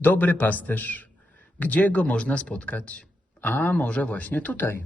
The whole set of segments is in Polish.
Dobry pasterz. Gdzie go można spotkać? A może właśnie tutaj,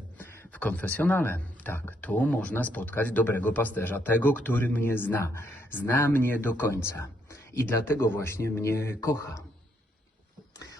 w konfesjonale. Tak, tu można spotkać dobrego pasterza, tego, który mnie zna. Zna mnie do końca. I dlatego właśnie mnie kocha.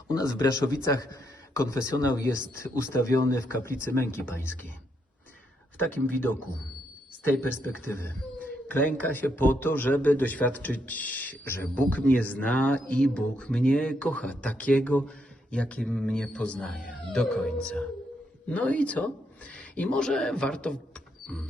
U nas w Braszowicach konfesjonał jest ustawiony w kaplicy Męki Pańskiej. W takim widoku, z tej perspektywy, klęka się po to, żeby doświadczyć, że Bóg mnie zna i Bóg mnie kocha, takiego, jakim mnie poznaje, do końca. No i co? I może warto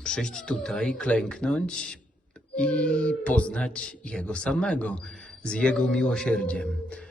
przyjść tutaj, klęknąć i poznać Jego samego, z Jego miłosierdziem,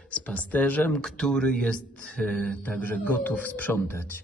z pasterzem, który jest e, także gotów sprzątać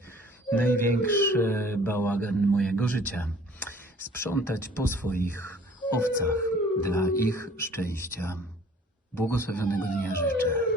największy bałagan mojego życia. Sprzątać po swoich owcach dla ich szczęścia. Błogosławionego dnia życzę.